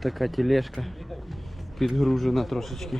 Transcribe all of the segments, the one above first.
Така тележка. Підгружена трошечки.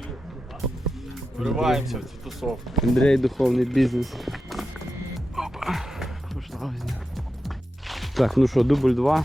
Вриваємося в цю тусовку. Андрей духовний бізнес. Опа. Пошла возня. Так, ну що, дубль 2.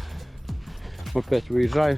Опять виїжджаю.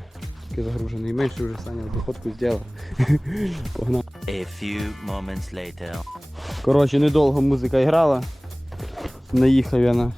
Тільки загружений. Менше вже Саня доходку зробив. Погнав. A few moments later. Коротше, недовго музика грала. Наїхав я на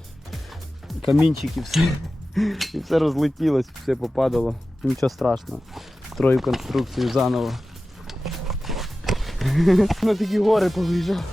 камінчик і все. І все розлетілось, все попадало. Нічого страшного. Строю конструкцію заново. На такі гори повиїжджав.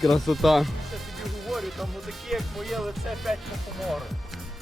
Красота. Я тобі говорю, там отакі, як моє лице 5 мухомори.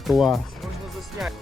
Клас. Можна засняти.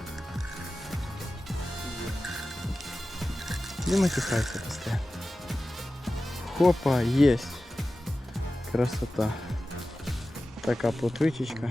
Не матюхайся постоянно. Хопа, есть. Красота. Така плотвичечка.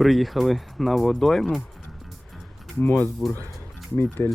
Приїхали на водойму. Мосбург Мітель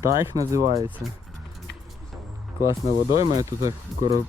Тайх називається. Класна водойма, я тут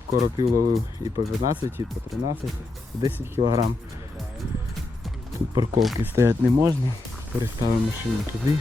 коропів ловив і по 15, і по 13, по 10 кг. Тут парковки стоять не можна. Переставимо машину туди.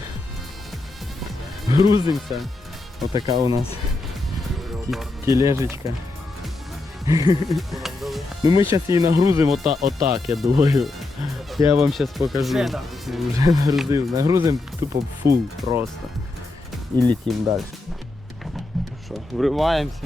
Грузимося. Отака у нас тележечка. Ну ми зараз її нагрузимо ота, отак, я думаю. Я вам зараз покажу. Вже нагрузив. Вже нагрузив. Нагрузимо тупо фул просто. І летимо далі. Що, вриваємося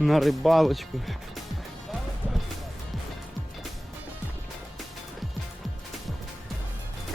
на рибалочку.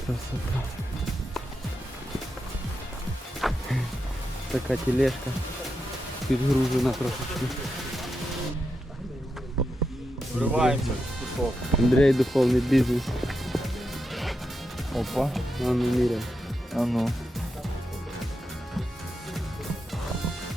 Красота. Така тележка підгружена трошечки. Вриваємося в цю тусовку. Андрей духовний бізнес. Опа. На ну міряй. А ну.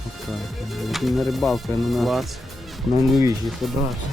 Отак. Не на рибалку, а на, Клац. на лижі подальше.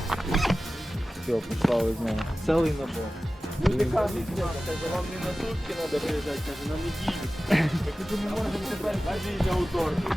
Все, пішла візьмемо. Цілий набор. Люди кажуть, каже, вам не на сутки треба приїжджати, каже, на неділю. Я кажу, ми можемо тепер навіть і на уторки.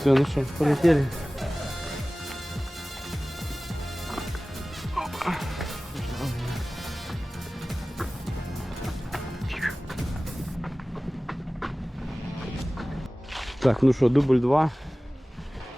Все, ну що, полетели. Так, ну що, дубль 2.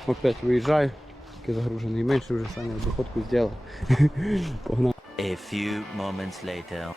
Опять виїжджаю. Тільки загружений. Менше вже Саня доходку зробив. Погнав. A few moments later.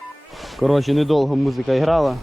Коротше, недовго музика грала.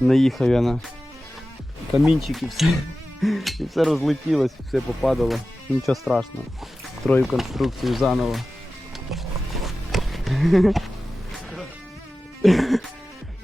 Наїхав я на камінчик і все. І все розлетілось, все попадало. Нічого страшного. Строю конструкцію заново.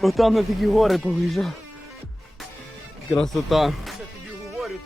Отам на такі гори повиїжджав. Красота.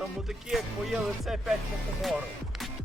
Тобі там отакі, як моє лице 5 мухоморів.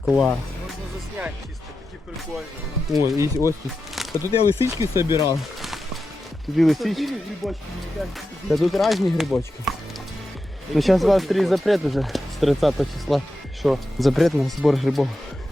Клас. Можна засняти чисто, такі прикольні. О, і ось тут. Та тут я лисички збирав. Тут і лисички. грибочки не. Та тут різні грибочки. Ну зараз вас три запрет уже з 30 числа. Що? Запрет на збор грибов.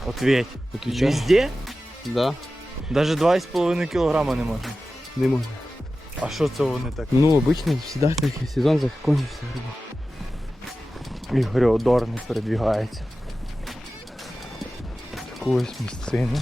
Ответь. Отвечаю. Везде? Да. Даже 2,5 кілограма не можна. Не можна. А що це вони так? Ну, обычно всегда так сезон закончился грибов. Ігор Одорний передвігається. Таку ось місцину.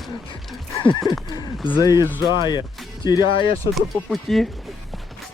Заїжджає, тіряє щось по путі.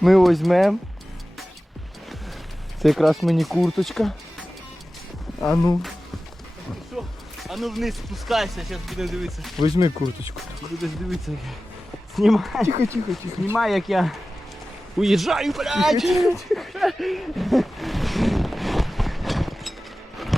Ми візьмемо. Це якраз мені курточка. А ну, А ну вниз спускайся, зараз будемо дивитися. візьми курточку. Будеш дивитися. Знімай. Тихо, тихо, тихо. Знімай, як я уїжджаю, блядь.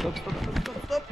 Стоп, стоп, стоп, стоп, стоп.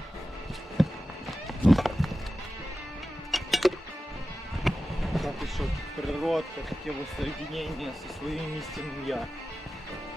Так що, природка, таке воссоєднення зі своїм місцем я.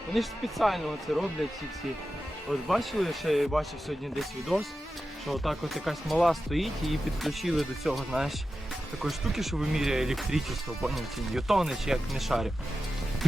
Вони ж спеціально це роблять ці всі. От бачили, ще я бачив сьогодні десь відос, що отак от якась мала стоїть її підключили до цього, знаєш, такої штуки, що виміряє електричество, поняв, ці ньютони чи як не шарю.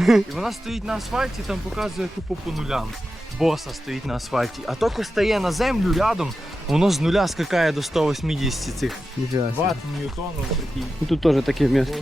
І вона стоїть на асфальті, там показує тупо по нулям. Боса стоїть на асфальті, а тільки стає на землю рядом, воно з нуля скакає до 180 цих Нифига себе. ватт, ньютонів, прикинь. Ну тут тоже такие места.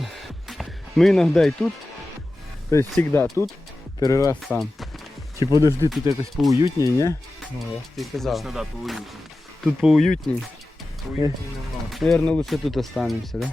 Мы иногда и тут, то есть всегда тут, первый раз там. Типа подожди, тут якось поуютнее, не? Ну, я ж тобі казав. да, поуютнее. Тут поуютнее. Уютні нема. Наверное, лучше тут останемся, да?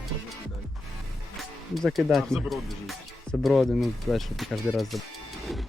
Закидати. заброд біжить. Заброди, ну те, що ти кожен раз заб...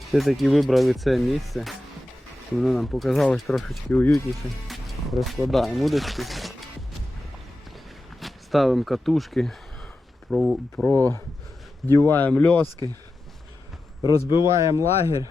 Все-таки вибрали це місце. Воно нам показалось трошечки уютніше. Розкладаємо удочки. Ставимо катушки, продіваємо льоски, розбиваємо лагерь.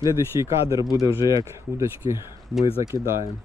Слідуючий кадр буде вже як удочки ми закидаємо.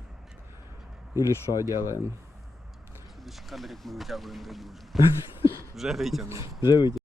Или що робимо? Слідуючий кадр, як ми витягуємо рибу вже. Вже витягнули.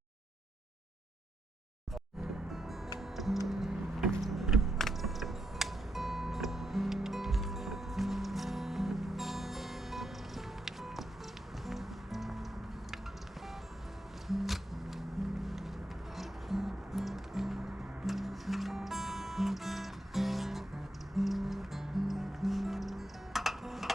Вже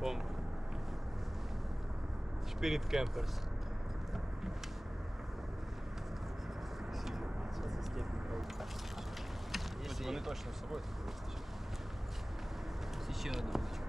Бомба. Spirit Campers. Вони точно з собою Ще одну удочку.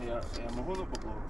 А я, я можу на поплавок?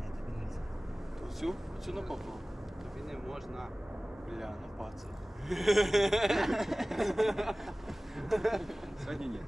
Ні, тобі не Оцю? Оцю на поплавок? Тобі не можна. Бля, ну паца. Сьогодні ні.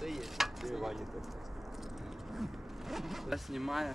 Це є. Ти Ваня тут. Знімає.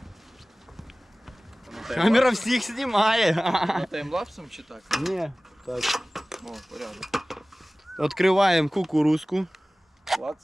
Камера всіх знімає. На таймлапсом чи так? Ні. Так. О, порядок. Відкриваємо кукурузку. Клац.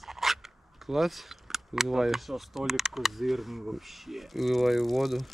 Клац. Вливаю, Що, столик козирний вообще. вливаю воду.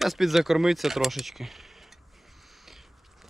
Зараз підзакормиться трошечки.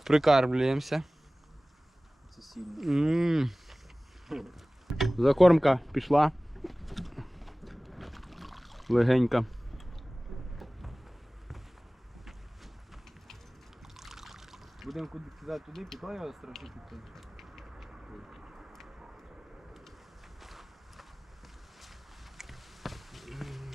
Прикармлюємося. Це сильно. М. Закормка пішла. Легенька. Будемо куди кидати туди, його страшно пікло.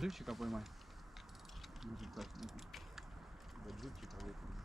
Живчика поймай. Може так. Живчика випадемо.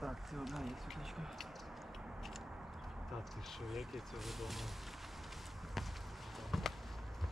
Так, це одна є суточка. Та ти що, як я вже давно?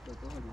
Так, погоди.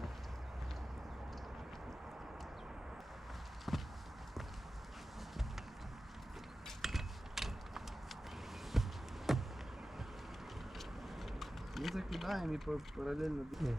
кидаем и параллельно... Ясно.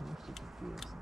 Ну, что тут ясно.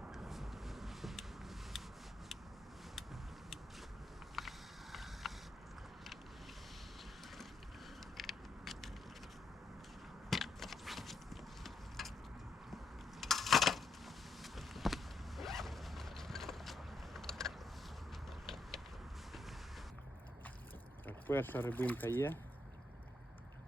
Перша рибинка є.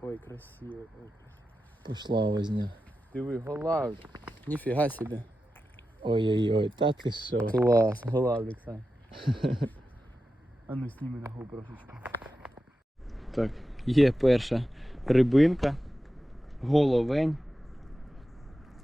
Ой, красиво, ой, красиво. Пішла возня. Диви, гола. Ніфіга собі. Ой-ой-ой, та ти що? Клас, гола, Олександр. А ну сніми на GoPro-шечку. Так, є перша рибинка, головень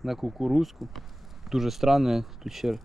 на кукурузку. Дуже странно, я тут ще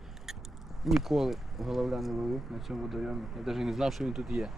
ніколи головля не ловив на цьому водойомі. Я навіть не знав, що він тут є.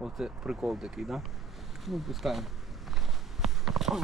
Оце прикол такий, да? Ну, пускаємо. О.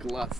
Клас.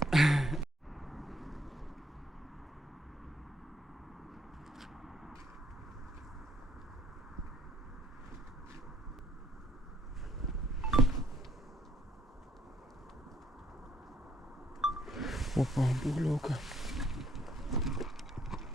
Опа, буглёвка.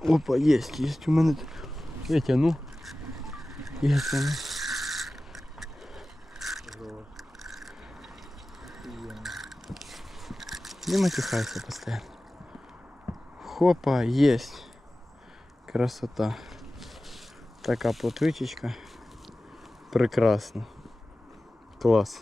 Опа, есть, есть у мене. Я тяну. Я тяну. Не матюхайся постоянно. Хопа, есть. Красота. Така плотвичечка. Прекрасно. Класс.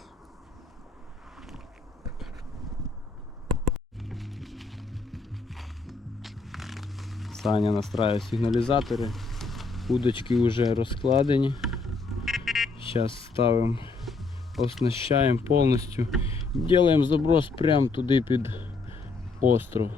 Саня настраює сигналізатори. Удочки вже розкладені. Зараз ставимо, Оснащаємо повністю. Делаємо заброс прямо туди під остров.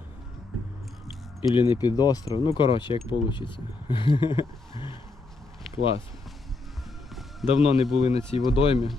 Или не під остров. Ну коротше, як вийде. Клас. Давно не були на цій водоймі.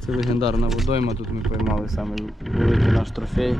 Це легендарна водойма, тут ми поймали саме великий наш трофей.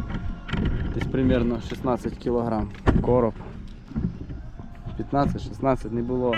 Десь примерно 16 кг короб. 15-16 не було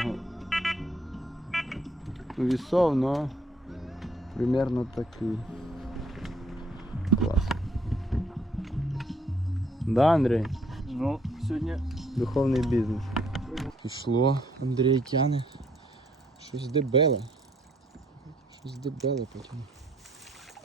весов, но примерно такий. Клас. Да, Андрій? Ну, сьогодні Духовний бізнес. Пішло, Андрій тяне. Щось дебеле. Щось дебеле потім.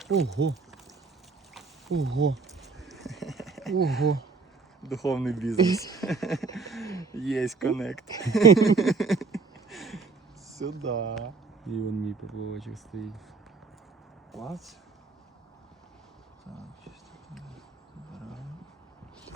Ого. Ого. Ого. духовний бізнес. Єсть коннект. Сюда. І вон мій поплавочок стоїть. Клац. Так, чисто тут забираємо.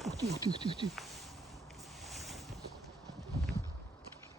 Ух ти, ух ти, ух ти, ух ти.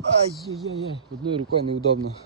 Ай-яй-яй-яй. Одною рукою неудобно.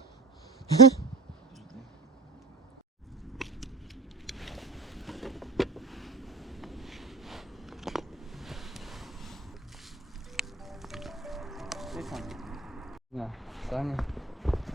Саня.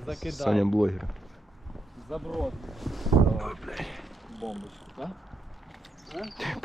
Закидай. Саня блогер. Заброс. Давай, Бомбочку, так?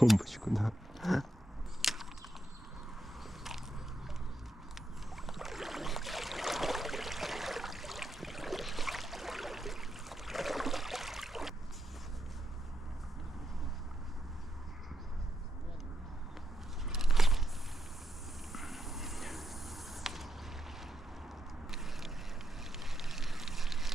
Бомбочку, да.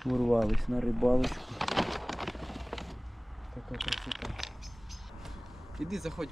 Що урвались на рибалочку. Така красота. Іди заходь.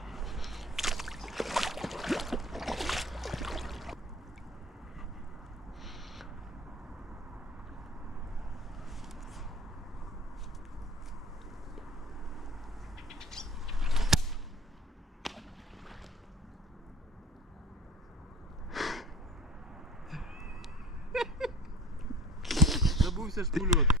Забувся шпульот.